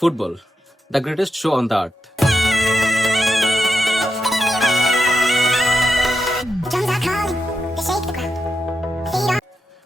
Football the greatest show on the earth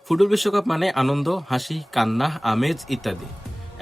football বিশ্বকাপ মানে আনন্দ, হাসি, কান্না, আমেজ ইত্যাদি।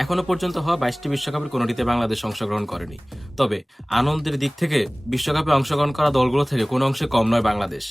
এখনও পর্যন্ত হওয়া বাইশটি বিশ্বকাপের কোনোটিতে বাংলাদেশ অংশগ্রহণ করেনি। তবে আনন্দের দিক থেকে বিশ্বকাপে অংশগ্রহণ করা দলগুলো থেকে কোনো অংশে কম নয় বাংলাদেশ।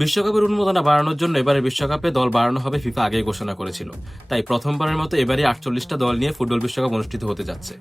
বিশ্বকাপের উন্মোদনা বাড়ানোর জন্য এবারে বিশ্বকাপে দল বাড়ানো হবে ফিফা আগেই ঘোষণা করেছিল। তাই প্রথমবারের মতো এবারে আটচল্লিশটা দল নিয়ে ফুটবল বিশ্বকাপ অনুষ্ঠিত হতে যাচ্ছে।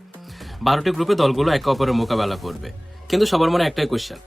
বারোটি গ্রুপে দলগুলো একে অপরের মোকাবেলা করবে। কিন্তু সবার মনে একটাই কোয়েশ্চেন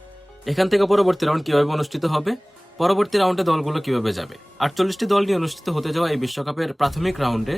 এখান থেকে পরবর্তী রাউন্ড কীভাবে অনুষ্ঠিত হবে? পরবর্তী রাউন্ডে দলগুলো কীভাবে যাবে? আটচল্লিশটি দল নিয়ে অনুষ্ঠিত হতে যাওয়া এই বিশ্বকাপের প্রাথমিক রাউন্ডে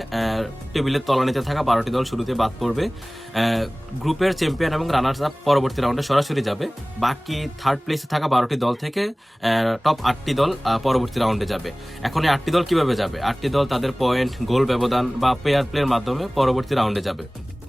টেবিলের তলানিতে থাকা বারোটি দল শুরুতে বাদ পড়বে। গ্রুপের চ্যাম্পিয়ন এবং রানার্স আপ পরবর্তী রাউন্ডে সরাসরি যাবে। বাকি থার্ড প্লেসে থাকা বারোটি দল থেকে টপ আটটি দল পরবর্তী রাউন্ডে যাবে। এখন এই আটটি দল কীভাবে যাবে? আটটি দল তাদের পয়েন্ট, গোল ব্যবধান বা পেয়ার প্লের মাধ্যমে পরবর্তী রাউন্ডে যাবে।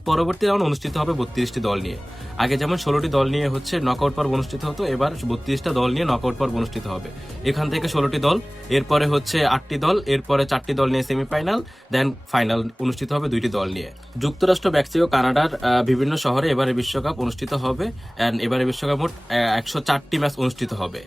পরবর্তী রাউন্ড অনুষ্ঠিত হবে বত্রিশটি দল নিয়ে। আগে যেমন ষোলোটি দল নিয়ে হচ্ছে নকআউট পর্ব অনুষ্ঠিত হতো, এবার বত্রিশটা দল নিয়ে নকআউট পর্ব অনুষ্ঠিত হবে। এখান থেকে ষোলোটি দল, এরপরে হচ্ছে আটটি দল, এরপরে চারটি দল নিয়ে সেমিফাইনাল দেন ফাইনাল অনুষ্ঠিত হবে দুইটি দল নিয়ে। যুক্তরাষ্ট্র, মেক্সিকো, কানাডার বিভিন্ন শহরে এবারে বিশ্বকাপ অনুষ্ঠিত হবে অ্যান্ড এবারে বিশ্বকাপ মোট একশো চারটি ম্যাচ অনুষ্ঠিত হবে।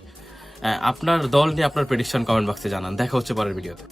আপনার দল নিয়ে আপনার প্রেডিকশন কমেন্ট বক্সে জানান। দেখা হচ্ছে পরের ভিডিওতে